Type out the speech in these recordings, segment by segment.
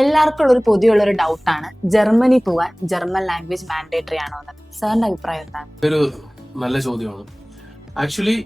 എല്ലാവർക്കും ഉള്ള ഒരു പൊതുവുള്ള ഒരു ഡൗട്ടാണ് ജർമ്മനി പോവാൻ ജർമ്മൻ ലാംഗ്വേജ് മാൻഡേറ്ററി ആണോ എന്ന്. സാറിന്റെ അഭിപ്രായം എന്താണ്? ഒരു നല്ല ചോദ്യമാണ്. ആക്ച്വലി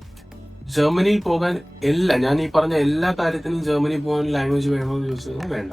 ജർമ്മനിയിൽ പോകാൻ എല്ലാ ഞാൻ ഈ പറഞ്ഞ എല്ലാ കാര്യത്തിനും ജർമ്മനി പോകാൻ ലാംഗ്വേജ് വേണമെന്ന് ചോദിച്ചു കഴിഞ്ഞാൽ വേണ്ട.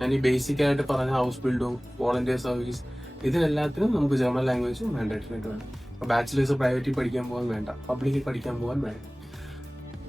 ഞാൻ ഈ ബേസിക് ആയിട്ട് പറഞ്ഞ ഹൗസ് ബിൽഡിംഗ് വോളണ്ടിയർ സർവീസ് ഇതിനെല്ലാത്തിനും നമുക്ക് ജർമ്മൻ ലാംഗ്വേജ് മാൻഡേറ്ററി ആയിട്ട് വേണം. ബാച്ചിലേഴ്സ് പ്രൈവറ്റിൽ പഠിക്കാൻ പോകാൻ വേണ്ട പബ്ലിക്കിൽ പഠിക്കാൻ പോകാൻ വേണ്ട.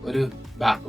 ഒരു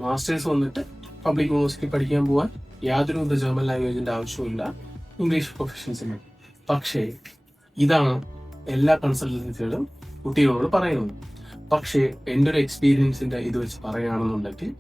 മാസ്റ്റേഴ്സ് വന്നിട്ട് പബ്ലിക് യൂണിവേഴ്സിറ്റി പഠിക്കാൻ പോകാൻ യാതൊരു വിധ ജർമ്മൻ ലാംഗ്വേജിന്റെ ആവശ്യമില്ല ഇംഗ്ലീഷ് പ്രൊഫഷൻസ് മതി. പക്ഷേ ഇതാണ് എല്ലാ കൺസൾട്ടൻസികളും കുട്ടികളോട് പറയുന്നത്. പക്ഷേ എന്റെ ഒരു എക്സ്പീരിയൻസിന്റെ ഇത് വെച്ച് പറയുകയാണെന്നുണ്ടെങ്കിൽ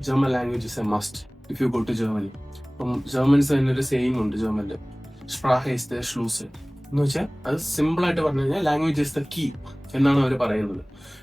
German language is a must if you go to Germany അപ്പം ജർമ്മൻസ് തന്നെ ഒരു സെയിങ് ഉണ്ട് ജർമ്മനിൽ സ്പ്രാഹേസ് ദ ഷ്ലൂസ് എന്ന് വെച്ചാൽ അത് സിമ്പിൾ ആയിട്ട് പറഞ്ഞു കഴിഞ്ഞാൽ ലാംഗ്വേജ് ഇസ് ദ കീ എന്നാണ് അവർ പറയുന്നത്.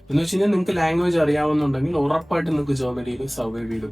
എന്ന് വെച്ച് കഴിഞ്ഞാൽ നിങ്ങൾക്ക് ലാംഗ്വേജ് അറിയാവുന്നുണ്ടെങ്കിൽ ഉറപ്പായിട്ട് നിങ്ങൾക്ക് ജർമ്മനിയിൽ സർവൈവ് ചെയ്തു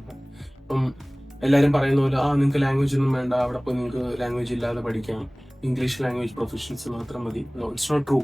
അപ്പം എല്ലാവരും പറയുന്ന പോലെ ആ നിങ്ങൾക്ക് ലാംഗ്വേജ് ഒന്നും വേണ്ട അവിടെ പോയി നിങ്ങൾക്ക് ലാംഗ്വേജ് ഇല്ലാതെ പഠിക്കാം. ഇംഗ്ലീഷ് ലാംഗ്വേജ് പ്രൊഫഷൻസ് മാത്രം മതി. ഇറ്റ്സ് നോട്ട് ട്രൂ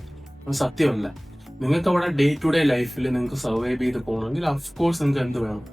അത് സത്യമല്ല. നിങ്ങൾക്ക് അവിടെ ഡേ ടു ഡേ ലൈഫിൽ നിങ്ങൾക്ക് സർവൈവ് ചെയ്ത് പോകണമെങ്കിൽ അഫ്കോഴ്സ് നിങ്ങൾക്ക് എന്ത് വേണം?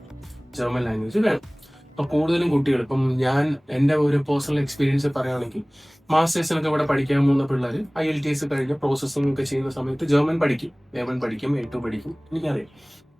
ജർമ്മൻ ലാംഗ്വേജ് വേണം. ഇപ്പൊ കൂടുതലും കുട്ടികൾ ഇപ്പം ഞാൻ എന്റെ ഒരു പേഴ്സണൽ എക്സ്പീരിയൻസ് പറയുകയാണെങ്കിൽ മാസ്റ്റേഴ്സിനൊക്കെ ഇവിടെ പഠിക്കാൻ പോകുന്ന പിള്ളേർ ഐ എൽ ടി എസ് കഴിഞ്ഞ് പ്രോസസ്സിംഗ് ഒക്കെ ചെയ്യുന്ന സമയത്ത് ജർമ്മൻ പഠിക്കും. ഏവൻ പഠിക്കും എ ടു പഠിക്കും. എനിക്കറിയാം.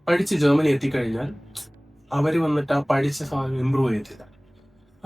പഠിച്ച് ജർമ്മനി എത്തിക്കഴിഞ്ഞാൽ അവർ വന്നിട്ട് ആ പഠിച്ച സാധനം ഇമ്പ്രൂവ് ചെയ്തില്ല.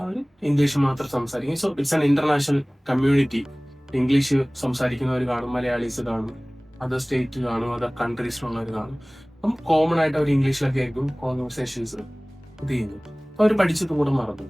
അവർ ഇംഗ്ലീഷ് മാത്രം സംസാരിക്കും. So it's an international community English സംസാരിക്കുന്നവർ കാണും മലയാളീസ് കാണും അതർ സ്റ്റേറ്റ് കാണും അതർ കൺട്രീസിലുള്ളവർ കാണും. അപ്പം കോമൺ ആയിട്ട് അവർ ഇംഗ്ലീഷിലൊക്കെ ആയിരിക്കും കോൺവെർസേഷൻസ് ഇത് ചെയ്യുന്നത്. അവർ പഠിച്ചത് കൂടെ മറന്നു.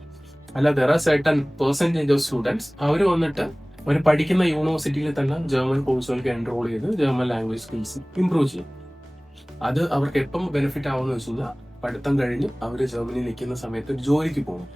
അല്ല there are certain percentage of students അവർ വന്നിട്ട് അവർ പഠിക്കുന്ന യൂണിവേഴ്സിറ്റിയിൽ തന്നെ ജർമ്മൻ കോഴ്സുകൾക്ക് എൻറോൾ ചെയ്ത് ജർമ്മൻ ലാംഗ്വേജ് സ്കിൽസ് ഇംപ്രൂവ് ചെയ്യും. അത് അവർക്ക് എപ്പം ബെനിഫിറ്റ് ആവുമെന്ന് വെച്ചാൽ പഠിത്തം കഴിഞ്ഞ് അവർ ജർമ്മനിയിൽ നിൽക്കുന്ന സമയത്ത് ഒരു ജോലിക്ക് പോകും.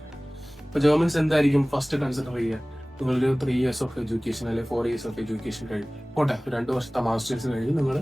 അപ്പൊ ജർമ്മൻസ് എന്തായിരിക്കും ഫസ്റ്റ് കൺസിഡർ ചെയ്യുക. നിങ്ങളൊരു ത്രീ ഇയേഴ്സ് ഓഫ് എഡ്യൂക്കേഷൻ അല്ലെങ്കിൽ ഫോർ ഇയേഴ്സ് ഓഫ് എഡ്യൂക്കേഷൻ കഴിഞ്ഞു പോട്ടെ രണ്ട് വർഷത്തെ മാസ്റ്റേഴ്സ് കഴിഞ്ഞ് നിങ്ങൾ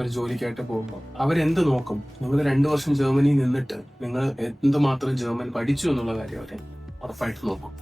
ഒരു ജോലിക്കായിട്ട് പോകുമ്പോൾ അവരെന്ത് നോക്കും? നിങ്ങൾ രണ്ട് വർഷം ജർമ്മനിയിൽ നിന്നിട്ട് നിങ്ങൾ എന്തുമാത്രം ജർമ്മൻ പഠിച്ചു എന്നുള്ള കാര്യം അവരെ ഉറപ്പായിട്ട് നോക്കും.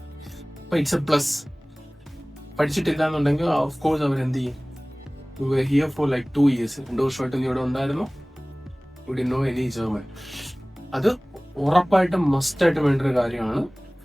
അപ്പൊ ഇറ്റ്സ് എ പ്ലസ് പഠിച്ചിട്ടില്ല എന്നുണ്ടെങ്കിൽ ഓഫ് കോഴ്സ് അവർ ചെയ്യും here for like two years രണ്ട് വർഷമായിട്ട് നീ ഇവിടെ ഉണ്ടായിരുന്നു. ഇവിടെ നോ എനി ജർമ്മൻ അത് ഉറപ്പായിട്ടും മസ്റ്റ് ആയിട്ട് വേണ്ട ഒരു കാര്യമാണ്.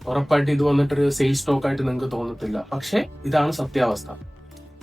ഉറപ്പായിട്ട് ഇത് വന്നിട്ടൊരു സെയിൽസ് സ്റ്റോക്ക് ആയിട്ട് നിങ്ങൾക്ക് തോന്നത്തില്ല. പക്ഷേ ഇതാണ് സത്യാവസ്ഥ.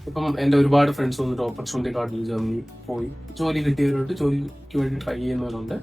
ഇപ്പം എന്റെ ഒരുപാട് ഫ്രണ്ട്സ് വന്നിട്ട് ഓപ്പർച്യൂണിറ്റി കാർഡിൽ ജർമ്മനി പോയി. ജോലി കിട്ടിയവരോട്ട് ജോലിക്ക് വേണ്ടി ട്രൈ ചെയ്യുന്നവരുണ്ട്.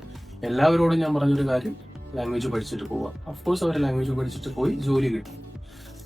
എല്ലാവരോടും ഞാൻ പറഞ്ഞൊരു കാര്യം ലാംഗ്വേജ് പഠിച്ചിട്ട് പോവുക അഫ്കോഴ്സ് അവർ ലാംഗ്വേജ് പഠിച്ചിട്ട് പോയി ജോലി കിട്ടും.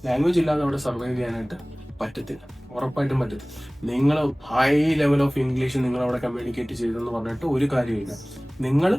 ലാംഗ്വേജ് ഇല്ലാതെ അവിടെ സർവൈവ് ചെയ്യാനായിട്ട് പറ്റത്തില്ല. ഉറപ്പായിട്ടും പറ്റത്തില്ല. നിങ്ങൾ ഹൈ ലെവൽ ഓഫ് ഇംഗ്ലീഷ് നിങ്ങൾ അവിടെ കമ്മ്യൂണിക്കേറ്റ് ചെയ്തെന്ന് പറഞ്ഞിട്ട് ഒരു കാര്യമില്ല നിങ്ങൾ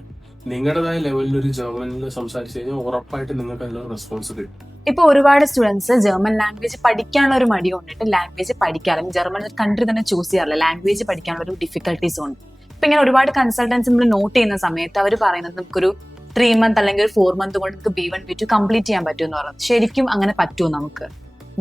നിങ്ങളുടേതായ ലെവലിൽ ഒരു ജർമ്മനിൽ സംസാരിച്ചു കഴിഞ്ഞാൽ ഉറപ്പായിട്ട് നിങ്ങൾക്ക് അതിനുള്ള റെസ്പോൺസ് കിട്ടും. ഇപ്പൊ ഒരുപാട് സ്റ്റുഡൻസ് ജർമ്മൻ ലാംഗ്വേജ് പഠിക്കാനുള്ള ഒരു മടി കൊണ്ടിട്ട് ലാംഗ്വേജ് പഠിക്കാറ് ജർമ്മൻ കൺട്രി തന്നെ ചൂസ് ചെയ്യാറില്ല. ലാംഗ്വേജ് പഠിക്കാനുള്ള ഒരു ഡിഫിക്കൽട്ടീസ് ഉണ്ട്. ഇപ്പൊ ഇങ്ങനെ ഒരുപാട് കൺസൾട്ടൻസ് നമ്മൾ നോട്ട് ചെയ്യുന്ന സമയത്ത് അവർ പറയുന്നത് നമുക്കൊരു ത്രീ മന്ത് അല്ലെങ്കിൽ ഫോർ മന്ത് കൊണ്ട് നമുക്ക് B one B two complete ചെയ്യാൻ പറ്റുമെന്ന് പറയുന്നത് ശരിക്കും അങ്ങനെ പറ്റുമോ നമുക്ക്?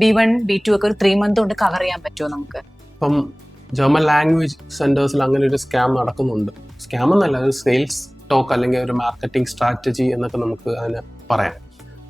ബി വൺ ബി ടു ഒക്കെ ഒരു ത്രീ മന്ത് കൊണ്ട് കവർ ചെയ്യാൻ പറ്റുമോ നമുക്ക്? ഇപ്പം ജർമ്മൻ ലാംഗ്വേജ് സെന്റേഴ്സിൽ അങ്ങനെ ഒരു സ്കാം നടക്കുന്നുണ്ട്. സ്കാം എന്നല്ല ഒരു സെയിൽസ് ടോക്ക് അല്ലെങ്കിൽ ഒരു മാർക്കറ്റിംഗ് സ്ട്രാറ്റജി എന്നൊക്കെ നമുക്ക് അതിന് പറയാം.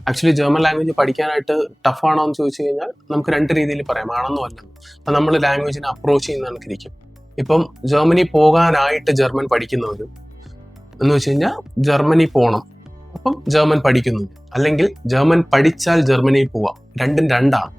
ആക്ച്വലി ജർമ്മൻ ലാംഗ്വേജ് പഠിക്കാനായിട്ട് ടഫ് ആണോ എന്ന് ചോദിച്ചു കഴിഞ്ഞാൽ നമുക്ക് രണ്ട് രീതിയിൽ പറയാം ആണെന്നോ അല്ലെന്നോ. അപ്പം നമ്മൾ ലാംഗ്വേജിനെ അപ്രോച്ച് ചെയ്യുന്ന കണക്കിരിക്കും. ഇപ്പം ജർമ്മനി പോകാനായിട്ട് ജർമ്മൻ പഠിക്കുന്നവരും എന്ന് വെച്ച് കഴിഞ്ഞാൽ ജർമ്മനി പോകണം അപ്പം ജർമ്മൻ പഠിക്കുന്നു. അല്ലെങ്കിൽ ജർമ്മൻ പഠിച്ചാൽ ജർമ്മനിയിൽ പോവാം. രണ്ടും രണ്ടാണ്.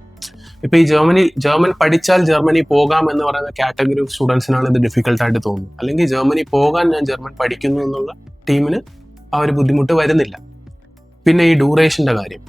ഇപ്പൊ ഈ ജർമ്മനി ജർമ്മൻ പഠിച്ചാൽ ജർമ്മനി പോകാം എന്ന് പറയുന്ന കാറ്റഗറി ഓഫ് സ്റ്റുഡൻസിനാണ് ഇത് ഡിഫിക്കൽട്ട് ആയിട്ട് തോന്നുന്നത്. അല്ലെങ്കിൽ ജർമ്മനി പോകാൻ ഞാൻ ജർമ്മൻ പഠിക്കുന്നു എന്നുള്ള ടീമിന് ആ ഒരു ബുദ്ധിമുട്ട് വരുന്നില്ല. പിന്നെ ഈ ഡ്യൂറേഷന്റെ കാര്യം.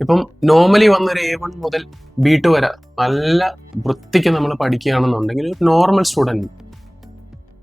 ഇപ്പം നോർമലി വന്നൊരു എ വൺ മുതൽ ബി ടു വരെ നല്ല വൃത്തിക്ക് നമ്മൾ പഠിക്കുകയാണെന്നുണ്ടെങ്കിൽ ഒരു നോർമൽ സ്റ്റുഡന്റ്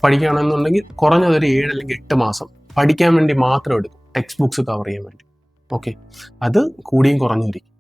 പഠിക്കുകയാണെന്നുണ്ടെങ്കിൽ കുറഞ്ഞതൊരു ഏഴ് അല്ലെങ്കിൽ എട്ട് മാസം പഠിക്കാൻ വേണ്ടി മാത്രം എടുക്കും. ടെക്സ്റ്റ് ബുക്സ് കവർ ചെയ്യാൻ വേണ്ടി ഓക്കെ അത് കൂടിയും കുറഞ്ഞിരിക്കും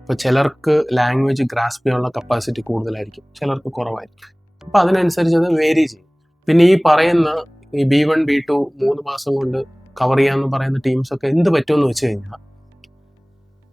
ഇപ്പൊ ചിലർക്ക് ലാംഗ്വേജ് ഗ്രാസ്പ് ചെയ്യാനുള്ള കപ്പാസിറ്റി കൂടുതലായിരിക്കും. ചിലർക്ക് കുറവായിരിക്കും. അപ്പൊ അതിനനുസരിച്ച് അത് വേരി ചെയ്യും. പിന്നെ ഈ പറയുന്ന ഈ ബി വൺ ബി ടു മൂന്ന് മാസം കൊണ്ട് കവർ ചെയ്യാന്ന് പറയുന്ന ടീംസ് ഒക്കെ എന്ത് പറ്റുമെന്ന് വെച്ച് കഴിഞ്ഞാൽ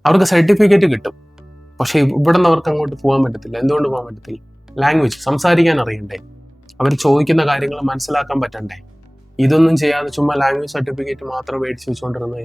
അവർക്ക് സർട്ടിഫിക്കറ്റ് കിട്ടും. പക്ഷേ ഇവിടെ നിന്ന് അവർക്ക് അങ്ങോട്ട് പോകാൻ പറ്റത്തില്ല. എന്തുകൊണ്ട് പോകാൻ പറ്റത്തില്ല? ലാംഗ്വേജ് സംസാരിക്കാൻ അറിയണ്ടേ? അവർ ചോദിക്കുന്ന കാര്യങ്ങൾ മനസ്സിലാക്കാൻ പറ്റണ്ടേ? ഇതൊന്നും ചെയ്യാതെ ചുമ്മാ ലാംഗ്വേജ് സർട്ടിഫിക്കറ്റ് മാത്രം മേടിച്ച് വെച്ചുകൊണ്ടിരുന്ന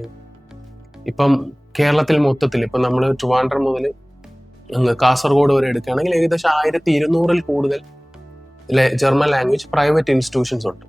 ഇപ്പം കേരളത്തിൽ മൊത്തത്തിൽ ഇപ്പം നമ്മൾ ട്രിവാൻഡ്രം മുതൽ കാസർഗോഡ് വരെ എടുക്കുകയാണെങ്കിൽ ഏകദേശം ആയിരത്തി ഇരുന്നൂറിൽ കൂടുതൽ ജർമ്മൻ ലാംഗ്വേജ് പ്രൈവറ്റ് ഇൻസ്റ്റിറ്റ്യൂഷൻസ് ഉണ്ട്.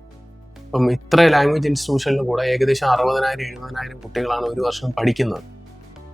അപ്പം ഇത്ര ലാംഗ്വേജ് ഇൻസ്റ്റിറ്റ്യൂഷനിൽ കൂടെ ഏകദേശം അറുപതിനായിരം എഴുപതിനായിരം കുട്ടികളാണ് ഒരു വർഷം പഠിക്കുന്നത്.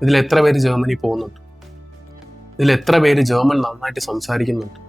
ഇതിൽ എത്ര പേര് ജർമ്മനി പോകുന്നുണ്ട്? ഇതിൽ എത്ര പേര് ജർമ്മൻ നന്നായിട്ട് സംസാരിക്കുന്നുണ്ട്?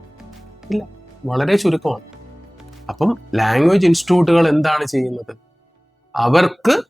ഇല്ല വളരെ ചുരുക്കമാണ്. അപ്പം ലാംഗ്വേജ് ഇൻസ്റ്റിറ്റ്യൂട്ടുകൾ എന്താണ് ചെയ്യുന്നത്? അവർക്ക്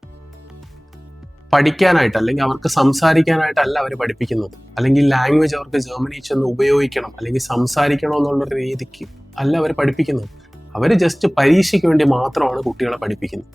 പഠിക്കാനായിട്ട് അല്ലെങ്കിൽ അവർക്ക് സംസാരിക്കാനായിട്ടല്ല അവർ പഠിപ്പിക്കുന്നത്. അല്ലെങ്കിൽ ലാംഗ്വേജ് അവർക്ക് ജർമ്മനിയിൽ ചെന്ന് ഉപയോഗിക്കണം അല്ലെങ്കിൽ സംസാരിക്കണം എന്നുള്ളൊരു രീതിക്ക് അല്ല അവർ പഠിപ്പിക്കുന്നത്. അവർ ജസ്റ്റ് പരീക്ഷയ്ക്ക് വേണ്ടി മാത്രമാണ് കുട്ടികളെ പഠിപ്പിക്കുന്നത്.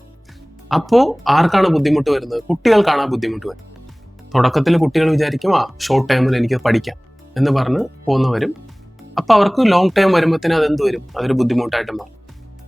അപ്പോൾ ആർക്കാണ് ബുദ്ധിമുട്ട് വരുന്നത്? കുട്ടികൾക്കാണ് ആ ബുദ്ധിമുട്ട് വരുന്നത്. തുടക്കത്തിൽ കുട്ടികൾ വിചാരിക്കും ആ ഷോർട്ട് ടൈമിൽ എനിക്ക് പഠിക്കാം എന്ന് പറഞ്ഞ് പോകുന്നവരും അപ്പോൾ അവർക്ക് ലോങ് ടൈം വരുമ്പോഴത്തേന് അതെന്ത് വരും? അതൊരു ബുദ്ധിമുട്ടായിട്ട് മാറും.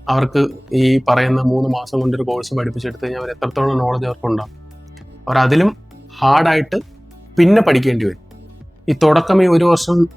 അവർക്ക് ഈ പറയുന്ന മൂന്ന് മാസം കൊണ്ട് ഒരു കോഴ്സ് പഠിപ്പിച്ചെടുത്ത് കഴിഞ്ഞാൽ അവർ എത്രത്തോളം നോളജ് അവർക്ക് ഉണ്ടാവും അവർ അതിലും ഹാർഡായിട്ട് പിന്നെ പഠിക്കേണ്ടി വരും. ഈ തുടക്കം ഈ ഒരു വർഷം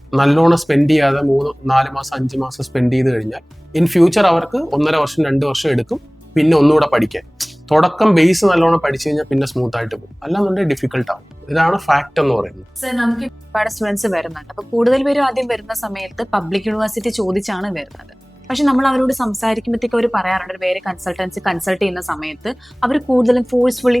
നല്ലോണം സ്പെൻഡ് ചെയ്യാതെ മൂന്ന് നാല് മാസം അഞ്ച് മാസം സ്പെൻഡ് ചെയ്ത് കഴിഞ്ഞാൽ ഇൻ ഫ്യൂച്ചർ അവർക്ക് ഒന്നര വർഷം രണ്ട് വർഷം എടുക്കും പിന്നെ ഒന്നുകൂടെ പഠിക്കാൻ. തുടക്കം ബേസ് നല്ലോണം പഠിച്ചു കഴിഞ്ഞാൽ പിന്നെ സ്മൂത്ത് ആയിട്ട് പോകും. അല്ലാന്നുണ്ടെങ്കിൽ ഡിഫിക്കൽട്ട് ആവും. ഇതാണ് ഫാക്ട് എന്ന് പറയുന്നത്. സർ നമുക്ക് ഒരുപാട് സ്റ്റുഡൻസ് വരുന്നുണ്ട്. അപ്പൊ കൂടുതൽ പേരും ആദ്യം വരുന്ന സമയത്ത് പബ്ലിക് യൂണിവേഴ്സിറ്റി ചോദിച്ചാണ് വരുന്നത്. പക്ഷെ നമ്മൾ അവരോട് സംസാരിക്കുമ്പോഴത്തേക്ക് അവർ പറയാറുണ്ട് ഒരു വേറെ കൺസൾട്ടൻസി കൺസൾട്ട് ചെയ്യുന്ന സമയത്ത് അവർ കൂടുതലും ഫോഴ്സ്ഫുള്ളി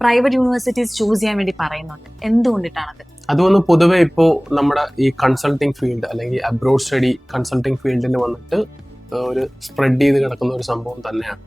പ്രൈവറ്റ് യൂണിവേഴ്സിറ്റീസ് ചൂസ് ചെയ്യാൻ വേണ്ടി പറയുന്നുണ്ട്. എന്തുകൊണ്ടിട്ടാണത്? അതുകൊണ്ട് പൊതുവേ ഇപ്പോൾ നമ്മുടെ ഈ കൺസൾട്ടിങ് ഫീൽഡ് അല്ലെങ്കിൽ അബ്രോഡ് സ്റ്റഡി കൺസൾട്ടിങ് ഫീൽഡിൽ വന്നിട്ട് ഒരു സ്പ്രെഡ് ചെയ്ത് കിടക്കുന്ന ഒരു സംഭവം തന്നെയാണ്.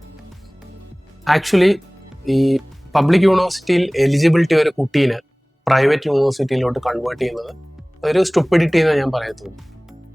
ആക്ച്വലി ഈ പബ്ലിക് യൂണിവേഴ്സിറ്റിയിൽ എലിജിബിലിറ്റി ഒരു കുട്ടീനെ പ്രൈവറ്റ് യൂണിവേഴ്സിറ്റിയിലോട്ട് കൺവേർട്ട് ചെയ്യുന്നത് ഒരു സ്റ്റുപ്പിഡിറ്റി എന്ന് ഞാൻ പറയത്തുള്ളൂ.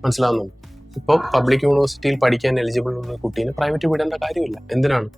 മനസ്സിലാവുന്നുണ്ട്? ഇപ്പോൾ പബ്ലിക് യൂണിവേഴ്സിറ്റിയിൽ പഠിക്കാൻ എലിജിബിൾ ഉള്ള കുട്ടീനെ പ്രൈവറ്റ് വിടേണ്ട കാര്യമില്ല. എന്തിനാണ്?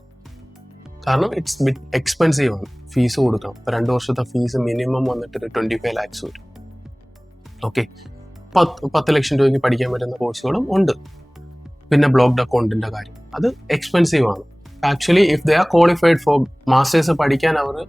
കാരണം ഇറ്റ്സ് ബിറ്റ് എക്സ്പെൻസീവ് ആണ്. ഫീസ് കൊടുക്കണം. ഇപ്പം രണ്ട് വർഷത്തെ ഫീസ് മിനിമം വന്നിട്ട് ഒരു ട്വന്റി ഫൈവ് ലാക്സ് വരും. ഓക്കെ പത്ത് പത്ത് ലക്ഷം രൂപയ്ക്ക് പഠിക്കാൻ പറ്റുന്ന കോഴ്സുകളും ഉണ്ട്. പിന്നെ ബ്ലോക്ക്ഡ് അക്കൗണ്ടിന്റെ കാര്യം. അത് എക്സ്പെൻസീവ് ആണ്. Actually if they are qualified for masters പഠിക്കാൻ അവർ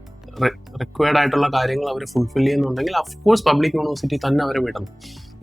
റിക്വയർഡ് ആയിട്ടുള്ള കാര്യങ്ങൾ അവർ ഫുൾഫിൽ ചെയ്യുന്നുണ്ടെങ്കിൽ കോഴ്സ് പബ്ലിക് യൂണിവേഴ്സിറ്റി തന്നെ അവരെ വിടണം.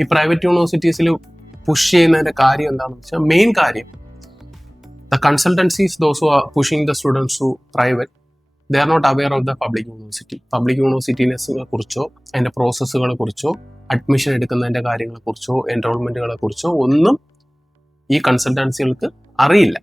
ഈ പ്രൈവറ്റ് യൂണിവേഴ്സിറ്റീസിൽ പുഷ് ചെയ്യുന്നതിന്റെ കാര്യം എന്താണെന്ന് വെച്ചാൽ മെയിൻ കാര്യം the consultancies those who are pushing the students to private they are not aware of the public university public യൂണിവേഴ്സിറ്റിനെ കുറിച്ചോ അതിന്റെ പ്രോസസ്സുകളെ കുറിച്ചോ അഡ്മിഷൻ എടുക്കുന്നതിന്റെ കാര്യങ്ങളെ കുറിച്ചോ എൻറോൾമെന്റുകളെ കുറിച്ചോ ഒന്നും ഈ കൺസൾട്ടൻസികൾക്ക് അറിയില്ല.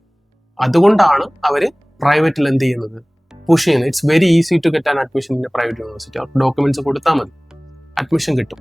അതുകൊണ്ടാണ് അവർ പ്രൈവറ്റിൽ എന്ത് ചെയ്യുന്നത്? പുഷ് ചെയ്യുന്നത്. It's very easy to get an admission in private university അവർക്ക് ഡോക്യുമെന്റ്സ് കൊടുത്താൽ മതി. അഡ്മിഷൻ കിട്ടും.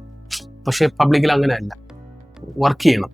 പക്ഷേ പബ്ലിക്കിൽ അങ്ങനെയല്ല. വർക്ക് ചെയ്യണം.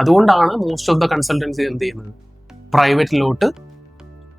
അതുകൊണ്ടാണ് മോസ്റ്റ് ഓഫ് ദ കൺസൾട്ടൻസി എന്ത് ചെയ്യുന്നത്? പ്രൈവറ്റിലോട്ട്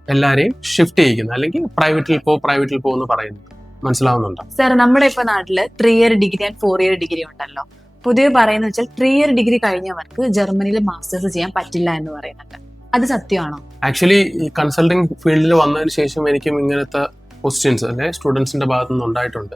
എല്ലാരെയും ഷിഫ്റ്റ് ചെയ്യിക്കുന്നത്. അല്ലെങ്കിൽ പ്രൈവറ്റിൽ പോ പ്രൈവറ്റിൽ പോ എന്ന് പറയുന്നത്. മനസ്സിലാവുന്നുണ്ടോ? സർ നമ്മുടെ ഇപ്പൊ നാട്ടിൽ three year degree and four year degree ഉണ്ടല്ലോ. പൊതുവെ പറയുന്ന വെച്ചാൽ ത്രീ ഇയർ ഡിഗ്രി കഴിഞ്ഞവർക്ക് ജർമ്മനിയിൽ മാസ്റ്റേഴ്സ് ചെയ്യാൻ പറ്റില്ല എന്ന് പറയുന്നുണ്ട്. അത് സത്യമാണോ? ആക്ച്വലി ഈ കൺസൾട്ടിങ് ഫീൽഡിൽ വന്നതിന് ശേഷം എനിക്കും ഇങ്ങനത്തെ ക്വസ്റ്റ്യൻസ് അല്ലെ സ്റ്റുഡൻസിന്റെ ഭാഗത്തു നിന്ന് ഉണ്ടായിട്ടുണ്ട്.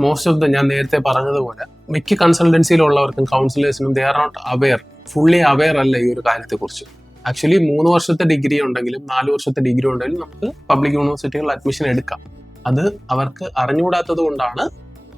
മോസ്റ്റ് ഓഫ് ദ ഞാൻ നേരത്തെ പറഞ്ഞതുപോലെ മിക്ക കൺസൾട്ടൻസിയിലുള്ളവർക്കും കൗൺസിലേഴ്സിനും they are not aware fully aware അല്ല ഈ ഒരു കാര്യത്തെക്കുറിച്ച്. ആക്ച്വലി മൂന്ന് വർഷത്തെ ഡിഗ്രി ഉണ്ടെങ്കിലും നാല് വർഷത്തെ ഡിഗ്രി ഉണ്ടെങ്കിലും നമുക്ക് പബ്ലിക് യൂണിവേഴ്സിറ്റികളിൽ അഡ്മിഷൻ എടുക്കാം. അത് അവർക്ക് അറിഞ്ഞുകൂടാത്തത് കൊണ്ടാണ്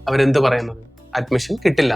അവരെന്ത് പറയുന്നത്? അഡ്മിഷൻ കിട്ടില്ല.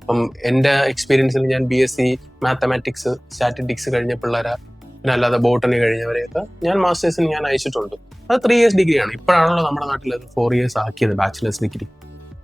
അപ്പം എന്റെ എക്സ്പീരിയൻസിൽ ഞാൻ B S C mathematics statistics കഴിഞ്ഞ പിള്ളേരെ പിന്നെ അല്ലാതെ ബോട്ടണി കഴിഞ്ഞവരെയൊക്കെ ഞാൻ മാസ്റ്റേഴ്സിന് ഞാൻ അയച്ചിട്ടുണ്ട്. അത് ത്രീ ഇയേഴ്സ് ഡിഗ്രിയാണ് ഇപ്പോഴാണല്ലോ നമ്മുടെ നാട്ടിൽ അത് ഫോർ ഇയേഴ്സ് ആക്കിയത് ബാച്ചിലേഴ്സ് ഡിഗ്രി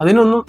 അതിനൊന്നും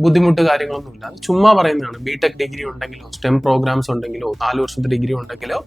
ബുദ്ധിമുട്ട് കാര്യങ്ങളൊന്നുമില്ല അത് ചുമ്മാ പറയുന്നതാണ്. ബി ടെക് ഡിഗ്രി ഉണ്ടെങ്കിലോ സ്റ്റെം പ്രോഗ്രാംസ് ഉണ്ടെങ്കിലോ നാല് വർഷത്തെ ഡിഗ്രി ഉണ്ടെങ്കിലോ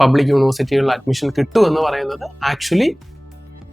പബ്ലിക് യൂണിവേഴ്സിറ്റികളിൽ അഡ്മിഷൻ കിട്ടും എന്ന് പറയുന്നത് ആക്ച്വലി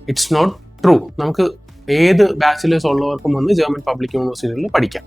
ഇറ്റ്സ് നോട്ട് ട്രൂ നമുക്ക് ഏത് ബാച്ചിലേഴ്സ് ഉള്ളവർക്കും വന്ന് ജർമ്മൻ പബ്ലിക് യൂണിവേഴ്സിറ്റികളിൽ പഠിക്കാം.